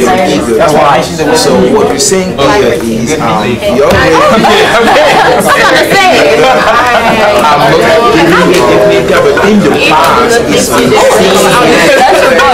That's why. So what you're saying here is, um, you. already. Um, but in the past, it's been seen.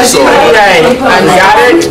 So, Okay, I got it.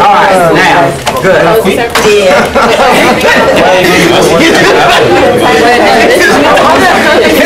All right, now, good. more information,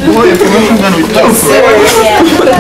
more information than we thought.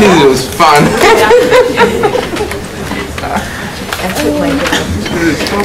This was fun.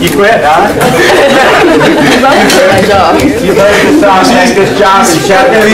You quit, huh? You heard the song, make this job and shut it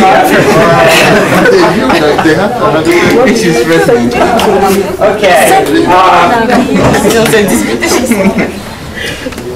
It's just. Okay. uh,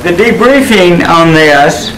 The debriefing on this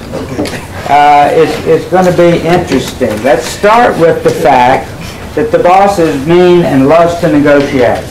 uh, is, is going to be interesting. Let's start with the fact that the boss is mean and loves to negotiate.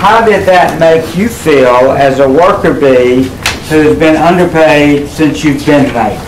How did that make you feel as a worker bee who's been underpaid since you've been late?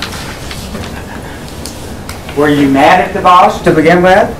Were you mad at the boss to begin with?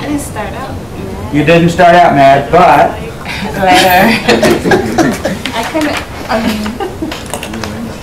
I didn't start out mad. You didn't start out mad, but Later. I kind of, I mean,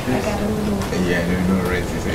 I got a little. Yeah, no, no racism.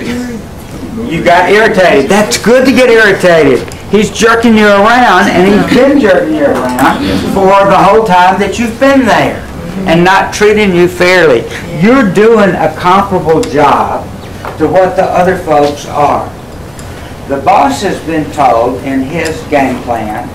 You got irritated. That's good to get irritated. He's jerking you around, and he's been jerking you around for the whole time that you've been there and not treating you fairly. You're doing a comparable job to what the other folks are. The boss has been told in his game plan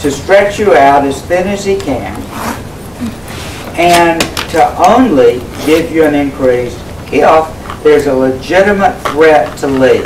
to stretch you out as thin as he can and to only give you an increase if there's a legitimate threat to leave.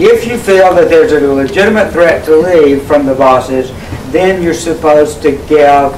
If you feel that there's a legitimate threat to leave from the bosses, then you're supposed to give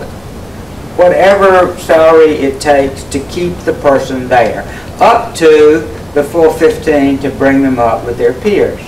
whatever salary it takes to keep the person there, up to the full 15 to bring them up with their peers.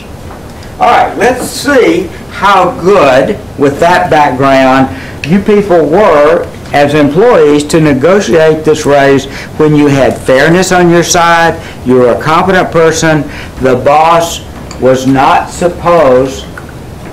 All right, let's see how good, with that background, you people were as employees to negotiate this raise when you had fairness on your side, you were a competent person, the boss was not supposed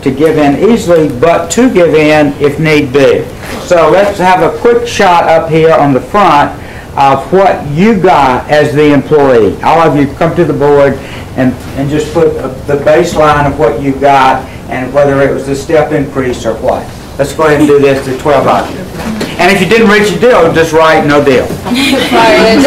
to give in easily, but to give in if need be. So let's have a quick shot up here on the front of what you got as the employee. All of you come to the board and, and just put the baseline of what you got and whether it was a step increase or what. Let's go ahead and do this to 12 of you. And if you didn't reach a deal, just write no deal. Fired.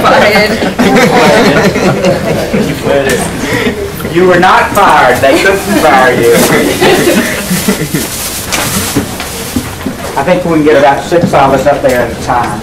Fired. You were not fired, they couldn't fire you. I think we can get about six of us up there at a time.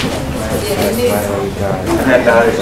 And then the others.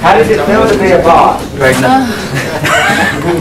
How did it feel to be a boss? When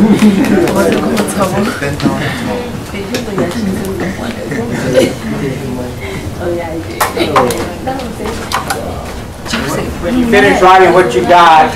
you finish writing what you got,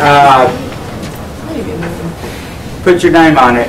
uh, put your name on it,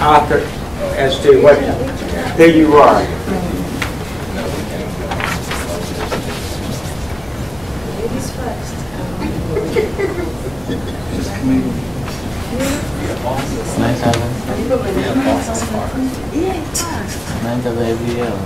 author, as to what, who you are. Nine baby, yeah.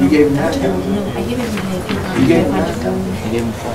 You gave him that? I give him my You gave him that? I gave him four.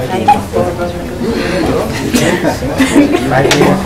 I give him four Right here.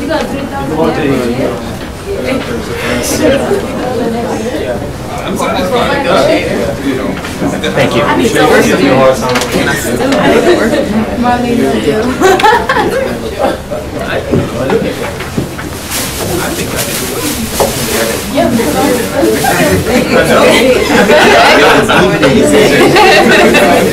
You got three thousand. Thank you. Mommy, no deal.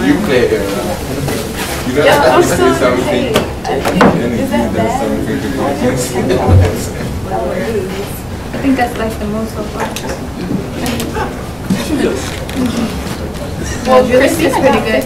You play it. You know, I'm that's so something. Is that bad? I think that's like the most so far. Well, Christina's pretty good.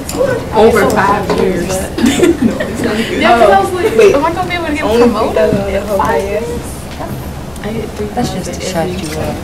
Over five years. Yeah, 'cause I was like, am I gonna be able to get promoted? That's just to shut you up.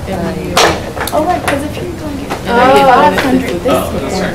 Oh, right, because if you're gonna get oh, And I get five bonuses hundred for this this year,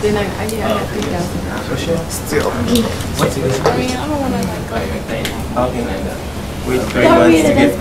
Then I, I, yeah, I got three thousand. I mean, I don't wanna like go. With three months to get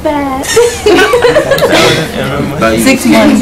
Six months.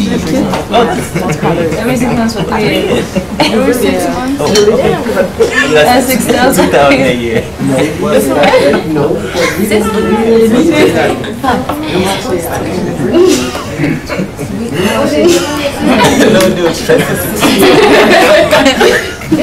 Oh. Every six months for three years. Every six months. Oh, that's six thousand. two thousand a year.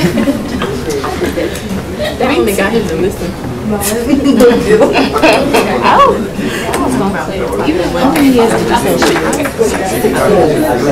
No, do expenses. They only got him to listen.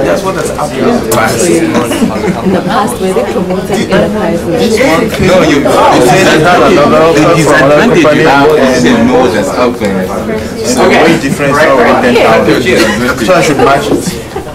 That's what that's up In the past, where they promoted enterprise. No, you, you say that his advantage you have is the nose that's open. It's a way different from ten thousand. So I should match it.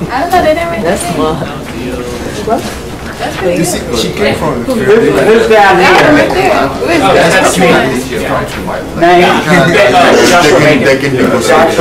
I don't know, they didn't. That's smart. You see, she came from. Who's who's down here? Name? Oh, they can, they can negotiate.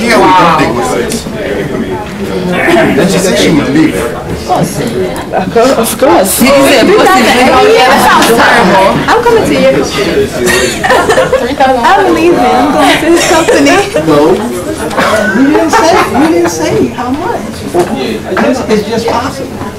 Here we don't negotiate. Oh, then she said she would leave. Of course. He oh, said, Oh, yeah, that sounds terrible. I'm coming to you. I'm leaving, I'm going to his company. You didn't say, you didn't say how much. It's just, it's just possible.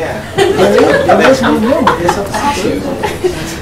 Yeah. There is, there is no number, it's a possibility.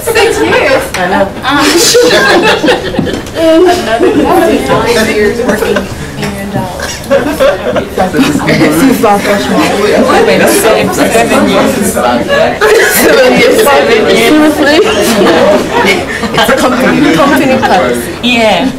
Six years. I know. Ah, Another Five years working in your job. Wait a second. Seven years. Seven years. Seven years. It's a company, company policy. Yeah.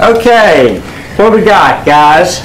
Okay, what we got, guys?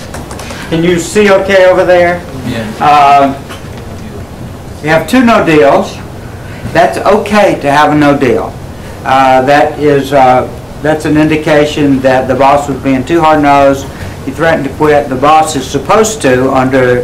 Can you see okay over there? Yeah. We have two no deals. That's okay to have a no deal. Uh, That is, uh, that's an indication that the boss was being too hard-nosed. He threatened to quit. The boss is supposed to, under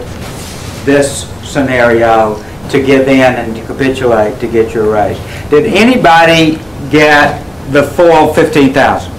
this scenario, to give in and to capitulate to get your raise. Did anybody get the full 15,000?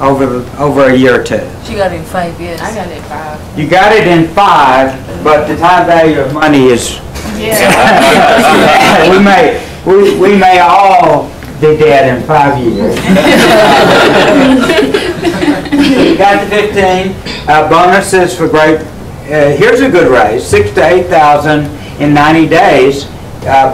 Over, over a year or two? She got it in five years. I got it five. You got it in five, but the time value of money is, Yeah. we may, we, we may all be dead in five years. Got the fifteen, uh, bonuses for great, uh, here's a good raise, six to eight thousand in ninety days, uh,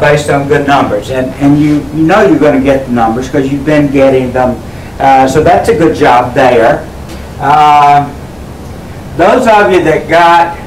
based on good numbers. And, and you, you know you're gonna get the numbers, because you've been getting them. Uh, so that's a good job there. Uh, those of you that got,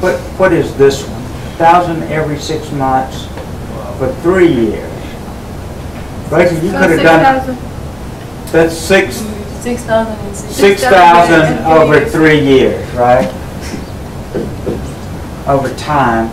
what, what is this one? Thousand every six months for three years. Rachel, you could have done, that's six, Six thousand and six. six thousand over three years, right? Over time.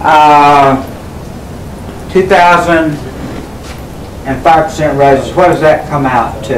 Uh, two thousand and five percent raises, what does that come out to?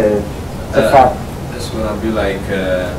The Uh, five- That's gonna be like, uh,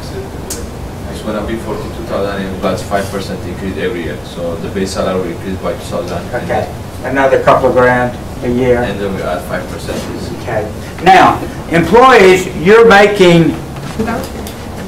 it's gonna be forty-two thousand and plus five percent increase every year. So the base salary will increase by two thousand. Okay, another couple of grand a year. And then we add five percent. Okay. Now, employees, you're making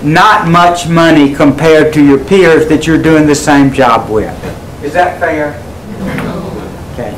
not much money compared to your peers that you're doing the same job with. Is that fair? Okay.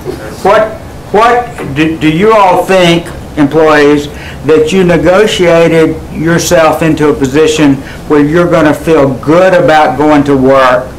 What, what, do do you all think, employees, that you negotiated yourself into a position where you're going to feel good about going to work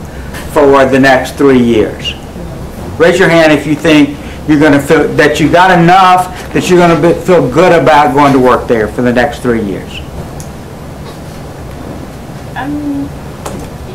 for the next three years? Raise your hand if you think you're going to feel, that you got enough, that you're going to feel good about going to work there for the next three years. Um,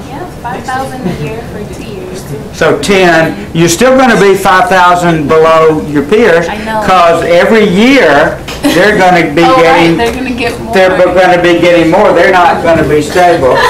yeah, five thousand a year for two years. So 10, you're still going to be 5,000 below your peers. Because every year, they're going to be Oh, right, getting, they're gonna get more. they're going to be getting more, they're not going to be stable.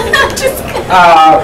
Uh,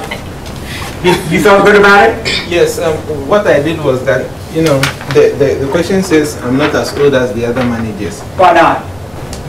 You, you felt good about it? Yes, um, what I did was that, you know, the, the, the question says I'm not as old as the other managers. Why not?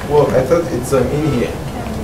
Well, I thought it's um, in here.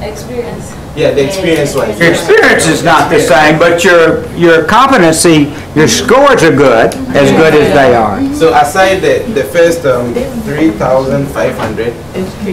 Experience. Yeah, the experience wise. Your experience is not the same, but your, your competency, your scores are good, as good as they are. So aside the, the first um, 3,500,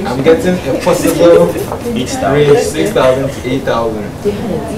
I'm getting a possible range 6,000 to 8,000.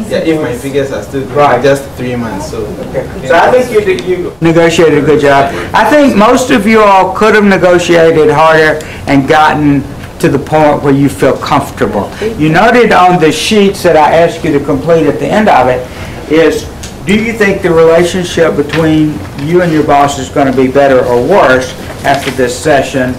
Yeah, if my figures are still Right. just three months, so. okay. So I think you, did- you negotiated a good job. I think most of you all could have negotiated harder and gotten to the point where you feel comfortable. You noted on the sheets that I asked you to complete at the end of it is, do you think the relationship between you and your boss is going to be better or worse after this session?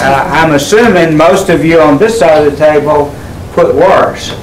Uh, I'm assuming most of you on this side of the table put worse.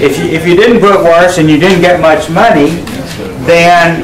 If you, if you didn't put worse and you didn't get much money, then,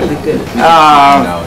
uh,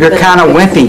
you're kind of wimpy.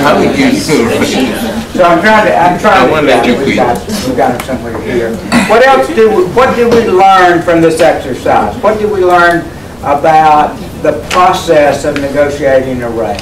How would you So I'm trying to, I'm trying I to. let you We've got- We've got it somewhere here. What else do, we- what did we learn from this exercise? What did we learn about the process of negotiating a raise?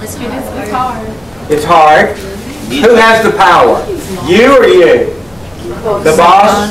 It's hard. It's hard. Who has the power? You or you? The boss?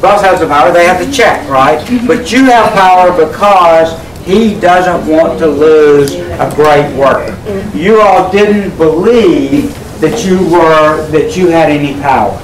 Boss has the power, they have to check, right? But you have power because he doesn't want to lose a great worker. You all didn't believe that you were, that you had any power.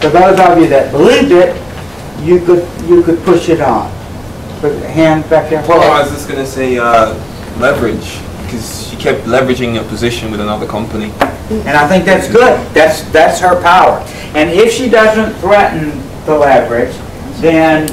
For those of you that believed it, you could, you could push it on. Put a hand back there. Well, I was just gonna say uh, leverage, because she kept leveraging her position with another company. And I think that's good. That's, that's her power. And if she doesn't threaten the leverage, then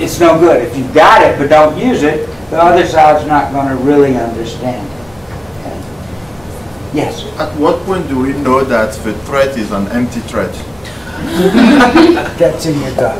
it's no good. If you've got it but don't use it, the other side's not going to really understand it. Okay. Yes? At what point do we know that the threat is an empty threat? That's in your gut.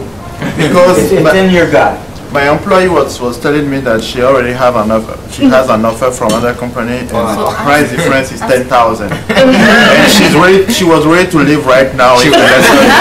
Because It's it's in your gut. My employee was, was telling me that she already have an offer, she mm-hmm. has an offer from another company and the price difference is ten thousand. And she's ready, she was ready to leave right now. if the lesson-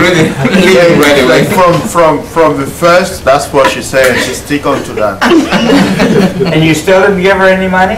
really, Yeah, right like from, from, from the first, that's what she said, and she stick on to that. And you still didn't give her any money?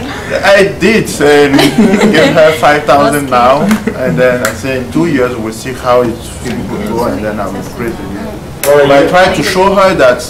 I did, and give her five thousand now, and then I say in two years we'll see how it's will go, and then I will create again. But I try to show her that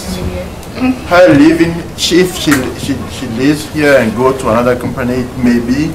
her living, she, if she, she, she lives here and go to another company, maybe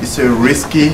it's a risky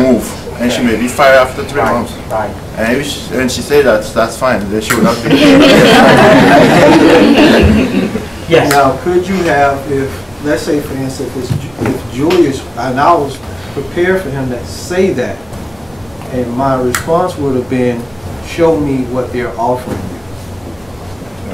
move, and she may be fired after three months. Right. And, if she, and she said that that's fine, that she will not be. Yes? Now, could you have, if, let's say for instance, if it's if Julius, and I was prepared for him to say that, and my response would have been, show me what they're offering you.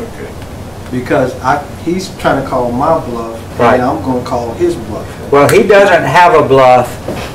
Okay. Because I, he's trying to call my bluff, Right. and I'm gonna call his bluff. Well, he doesn't have a bluff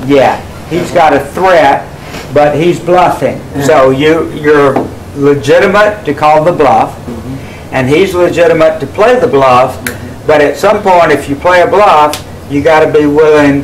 yet. He's got a threat, but he's bluffing. So mm-hmm. you, you're legitimate to call the bluff, mm-hmm. and he's legitimate to play the bluff, mm-hmm. but at some point, if you play a bluff, you gotta be willing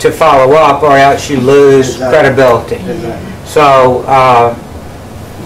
to follow up, or else you lose Exactly. credibility. Exactly. So, uh,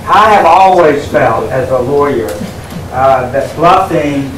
I have always felt as a lawyer uh, that bluffing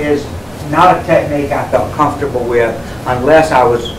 is not a technique I felt comfortable with unless I was,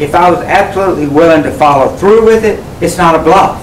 if I was absolutely willing to follow through with it, it's not a bluff.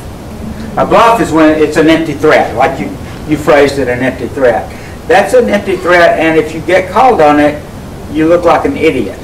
A bluff is when it's an empty threat, like you, you phrased it, an empty threat. That's an empty threat, and if you get called on it, you look like an idiot.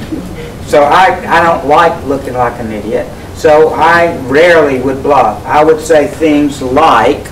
So I, I don't like looking like an idiot, so I rarely would bluff. I would say things like,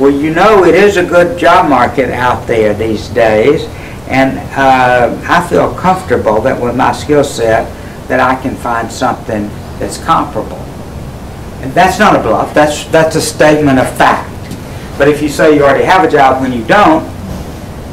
well, you know, it is a good job market out there these days, and uh, I feel comfortable that with my skill set, that I can find something that's comparable. And that's not a bluff, that's, that's a statement of fact. But if you say you already have a job when you don't,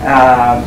um,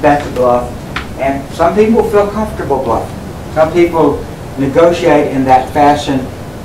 that's a bluff. And some people feel comfortable bluffing. Some people negotiate in that fashion.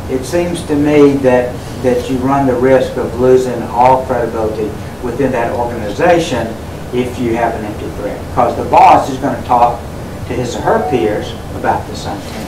It seems to me that, that you run the risk of losing all credibility within that organization if you have an empty threat. Because the boss is going to talk to his or her peers about the same thing.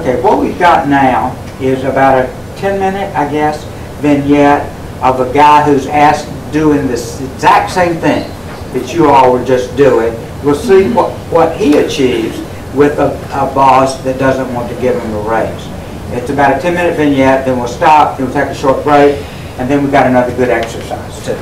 Okay, what we've got now is about a 10 minute, I guess, vignette of a guy who's asked, doing this exact same thing that you all were just doing. We'll see what, what he achieves with a, a boss that doesn't want to give him a raise. It's about a 10-minute vignette, then we'll stop, then we'll take a short break, and then we've got another good exercise too.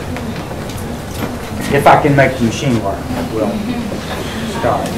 If I can make the machine work, we'll start.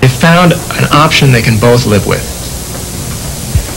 They found an option they can both live with.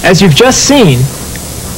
As you've just seen,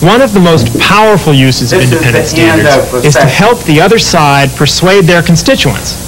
one of the most powerful uses of This is independent standards is to help the other side persuade their constituents.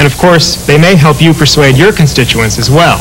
And of course, they may help you persuade your constituents as well.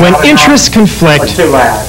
When interests conflict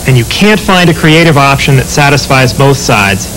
and you can't find a creative option that satisfies both sides,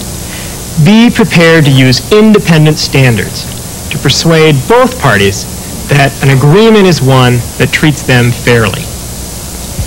be prepared to use independent standards to persuade both parties that an agreement is one that treats them fairly.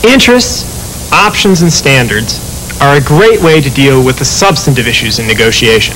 Interests, options, and standards are a great way to deal with the substantive issues in negotiation.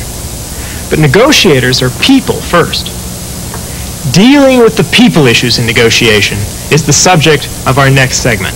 But negotiators are people first. Dealing with the people issues in negotiation is the subject of our next segment.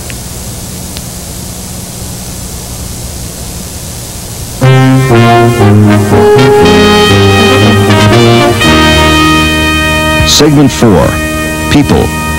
Segment 4 People.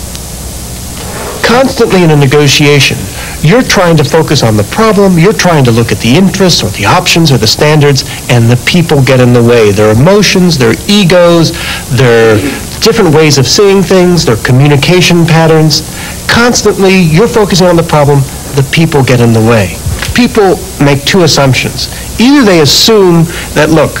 constantly in a negotiation, you're trying to focus on the problem, you're trying to look at the interests or the options or the standards, and the people get in the way. Their emotions, their egos, their different ways of seeing things, their communication patterns. Constantly, you're focusing on the problem, the people get in the way. People make two assumptions. Either they assume that, look,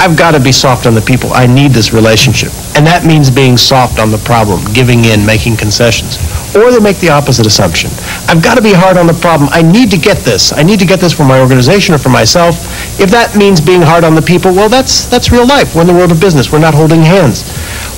I've got to be soft on the people. I need this relationship. And that means being soft on the problem, giving in, making concessions. Or they make the opposite assumption. I've got to be hard on the problem. I need to get this. I need to get this for my organization or for myself. If that means being hard on the people, well, that's, that's real life. We're in the world of business. We're not holding hands.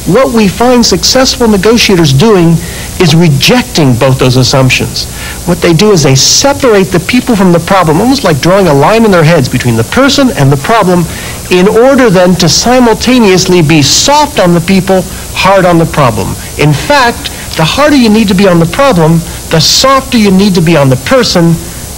What we find successful negotiators doing is rejecting both those assumptions. What they do is they separate the people from the problem, almost like drawing a line in their heads between the person and the problem, in order then to simultaneously be soft on the people, hard on the problem. In fact, the harder you need to be on the problem, the softer you need to be on the person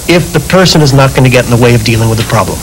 if the person is not going to get in the way of dealing with the problem.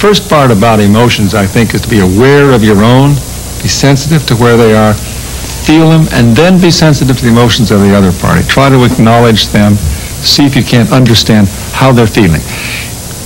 First part about emotions, I think, is to be aware of your own, be sensitive to where they are, feel them, and then be sensitive to the emotions of the other party. Try to acknowledge them, see if you can't understand how they're feeling.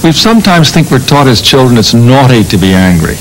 We sometimes think we're taught as children it's naughty to be angry.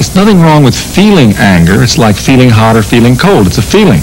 It's nothing wrong with feeling anger. It's like feeling hot or feeling cold. It's a feeling.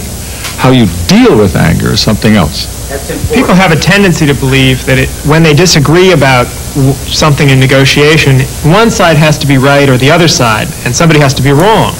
How you deal with anger is something else. That's. People have a tendency to believe that it, when they disagree about w- something in negotiation, one side has to be right or the other side, and somebody has to be wrong.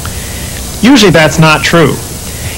Usually that's not true.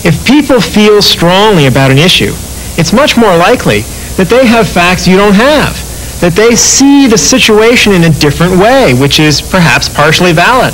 If people feel strongly about an issue, it's much more likely that they have facts you don't have, that they see the situation in a different way, which is perhaps partially valid,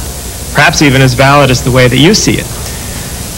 perhaps even as valid as the way that you see it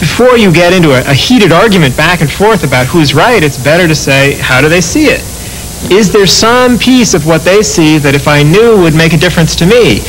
before you get into a, a heated argument back and forth about who's right, it's better to say, how do they see it? Is there some piece of what they see that if I knew would make a difference to me?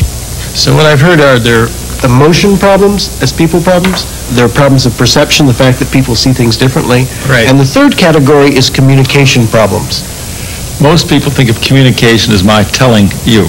So what I've heard are there emotion problems as people problems. There are problems of perception, the fact that people see things differently. Right. And the third category is communication problems. Most people think of communication as my telling you.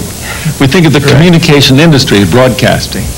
We think of the communication industry as broadcasting.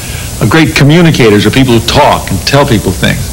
Great communicators are people who talk and tell people things.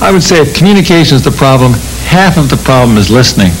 I would say if communication is the problem, half of the problem is listening.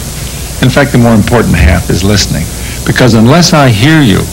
In fact, the more important half is listening. Because unless I hear you,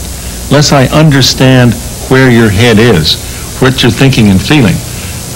unless I understand where your head is, what you're thinking and feeling,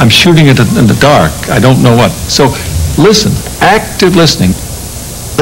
I'm shooting it in the dark. I don't know what. So listen, active listening.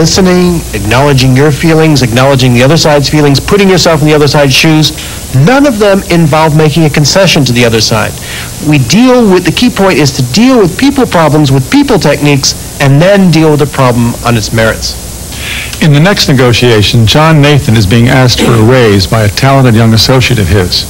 Listening, acknowledging your feelings, acknowledging the other side's feelings, putting yourself in the other side's shoes, none of them involve making a concession to the other side. We deal with, the key point is to deal with people problems with people techniques and then deal with the problem on its merits. In the next negotiation, John Nathan is being asked for a raise by a talented young associate of his.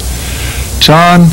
John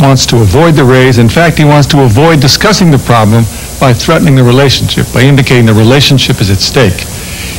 wants to avoid the raise. In fact, he wants to avoid discussing the problem by threatening the relationship, by indicating the relationship is at stake.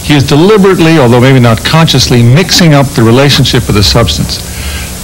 He is deliberately, although maybe not consciously, mixing up the relationship with the substance.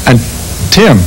And Tim,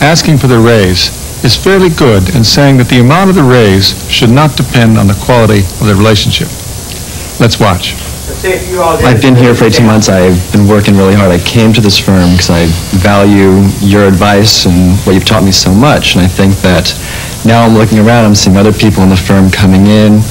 asking for the raise, is fairly good in saying that the amount of the raise should not depend on the quality of the relationship. Let's watch. I've been here for 18 months. I've been working really hard. I came to this firm because I value your advice and what you've taught me so much. And I think that now I'm looking around, I'm seeing other people in the firm coming in,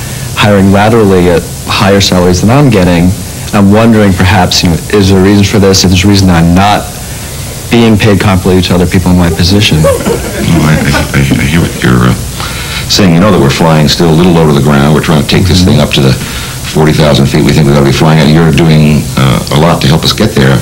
hiring laterally at higher salaries than I'm getting. I'm wondering perhaps, you know, is there a reason for this? Is there a reason that I'm not being paid comparably to other people in my position? No, I, I, I hear what you're uh, saying. You know that we're flying still a little low to the ground. We're trying to take this thing up to the 40,000 feet we think we ought to be flying at. You're doing uh, a lot to help us get there.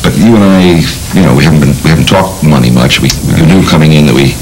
But you and I, you know, we haven't been, we haven't talked money much. We, we knew coming in that we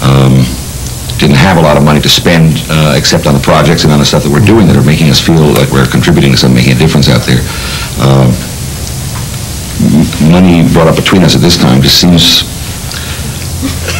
um, didn't have a lot of money to spend uh, except on the projects and on the stuff that we're doing that are making us feel like we're contributing to something, making a difference out there. Um, m- money brought up between us at this time just seems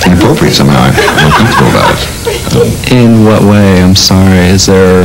inappropriate somehow. I'm uncomfortable about it. In what way? I'm sorry. Is there...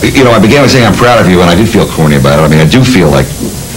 You know, I began by saying I'm proud of you, and I did feel corny about it. I mean, I do feel like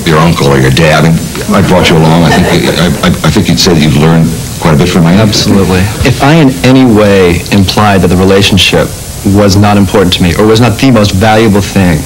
your uncle or your dad. I mean, I brought you along. I think, I, I, I think you'd say that you've learned quite a bit from my Absolutely. If I in any way implied that the relationship was not important to me or was not the most valuable thing,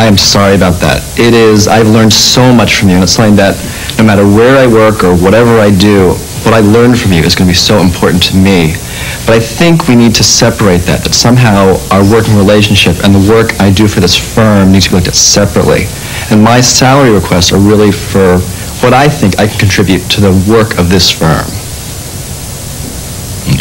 I am sorry about that. It is, I've learned so much from you, and it's something that no matter where I work or whatever I do, what I learned from you is going to be so important to me. But I think we need to separate that, that somehow our working relationship and the work I do for this firm needs to be looked at separately. And my salary requests are really for what I think I can contribute to the work of this firm.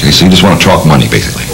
Okay, so you just want to talk money, basically.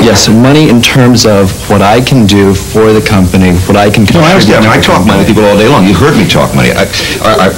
Yes, money in terms of what I can do for the company, what I can No, I understand. I mean, I talk money to people all day long. You heard me talk money. I, I,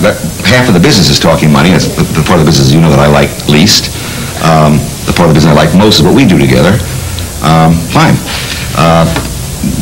half of the business is talking money. That's the, the part of the business you know that I like least. Um, the part of the business I like most is what we do together. Um, fine. Uh,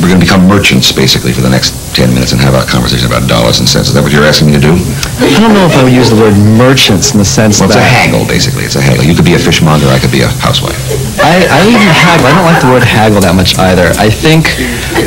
we're going to become merchants, basically, for the next 10 minutes and have a conversation about dollars and cents. Is that what you're asking me to do? I don't know if I would use the word merchants in the sense Well, it's a haggle, basically. It's a haggle. You could be a fishmonger, I could be a housewife. I, I even haggle, I don't like the word haggle that much either. I think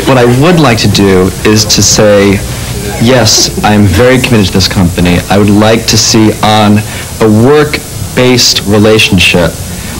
what I would like to do is to say, yes, I'm very committed to this company. I would like to see on a work-based relationship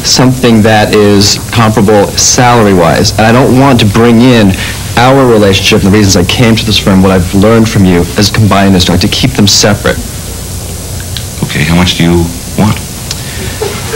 something that is comparable salary-wise. And I don't want to bring in our relationship and the reasons I came to this firm, what I've learned from you, as combined as to to keep them separate. Okay, how much do you want?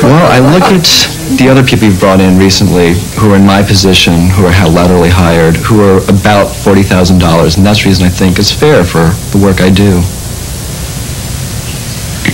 Well, I look at the other people you've brought in recently who are in my position, who are ha- laterally hired, who are about $40,000, and that's the reason I think is fair for the work I do.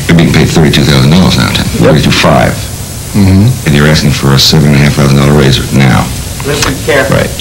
You're being paid $32,000 now, Tim. Thirty-two-five. Mm-hmm. And you're asking for a $7,500 raise now. Listen carefully. Right.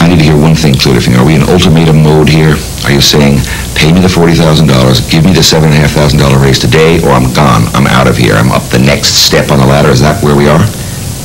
I need to hear one thing clearly from you. Are we in ultimatum mode here? Are you saying, pay me the $40,000, give me the $7,500 raise today, or I'm gone, I'm out of here, I'm up the next step on the ladder? Is that where we are?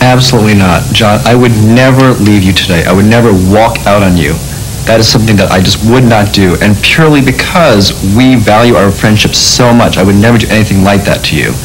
Absolutely not. John, I would never leave you today. I would never walk out on you. That is something that I just would not do, and purely because we value our friendship so much, I would never do anything like that to you.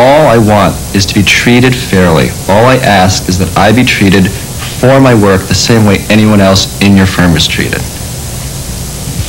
All I want is to be treated fairly. All I ask is that I be treated for my work the same way anyone else in your firm is treated.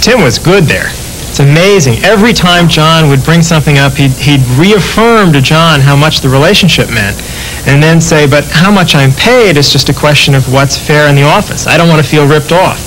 Tim was good there. It's amazing. Every time John would bring something up, he'd, he'd reaffirm to John how much the relationship meant, and then say, but how much I'm paid is just a question of what's fair in the office. I don't want to feel ripped off.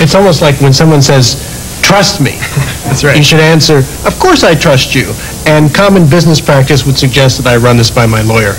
It's almost like when someone says, "Trust me." That's right. You should answer, "Of course I trust you." And common business practice would suggest that I run this by my lawyer.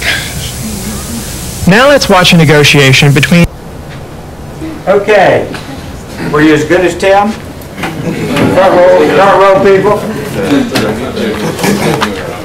Now let's watch a negotiation between Okay. Were you as good as Tim? Front row, front row people?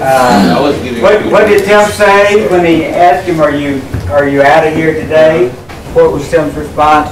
Uh, What, what did Tim say when he asked him, are you, are you out of here today? What was Tim's response?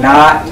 Not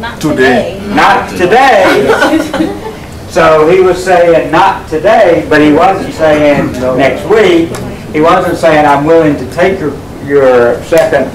Not today. Not today. So he was saying not today, but he wasn't saying next week. He wasn't saying I'm willing to take your, your second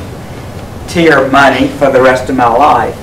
tier money for the rest of my life.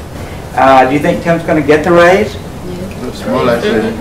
Uh, do you think Tim's gonna get the raise? More likely.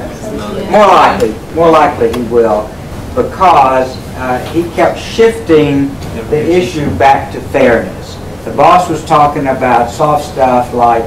More likely, more likely he will, because uh, he kept shifting the issue back to fairness. The boss was talking about soft stuff like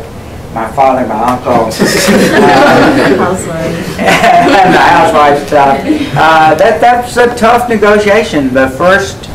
my father, my uncle, and the housewife stuff. Uh, that, that's a tough negotiation. The first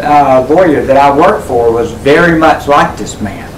uh, lawyer that I worked for was very much like this man.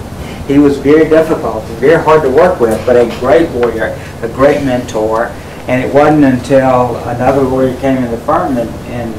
He was very difficult, very hard to work with, but a great lawyer, a great mentor. And it wasn't until another lawyer came in the firm and, and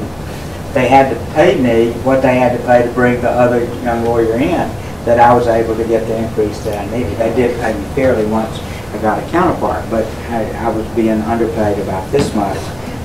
they had to pay me what they had to pay to bring the other young lawyer in that I was able to get the increase that I needed. They did pay me fairly once I got a counterpart, but I, I was being underpaid about this much.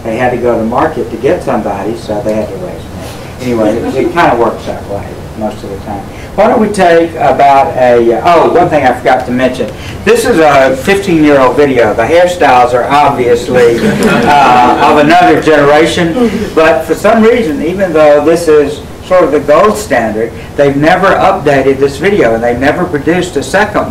They had to go to market to get somebody, so they had to raise me. Anyway, it, it kind of works that way most of the time. Why don't we take about a, oh, one thing I forgot to mention. This is a 15-year-old video. The hairstyles are obviously uh, of another generation, but for some reason, even though this is sort of the gold standard, they've never updated this video, and they've never produced a second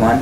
one,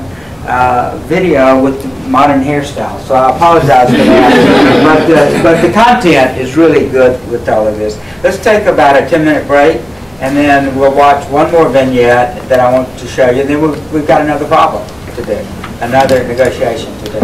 uh, video with modern hairstyles. So I apologize for that. but, uh, but the content is really good with all of this. Let's take about a 10-minute break, and then we'll watch one more vignette that I want to show you. Then we've, we've got another problem to do, another negotiation to do.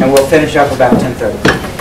And we'll finish up about 10.30.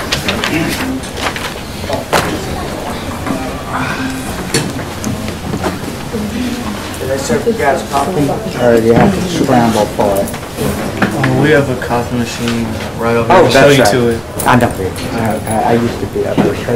I serve you guys coffee? Or do you have to scramble for it? Oh, we have a coffee machine right over Oh, there. I'll show you right. to it. I know. I, I- I used to be up there.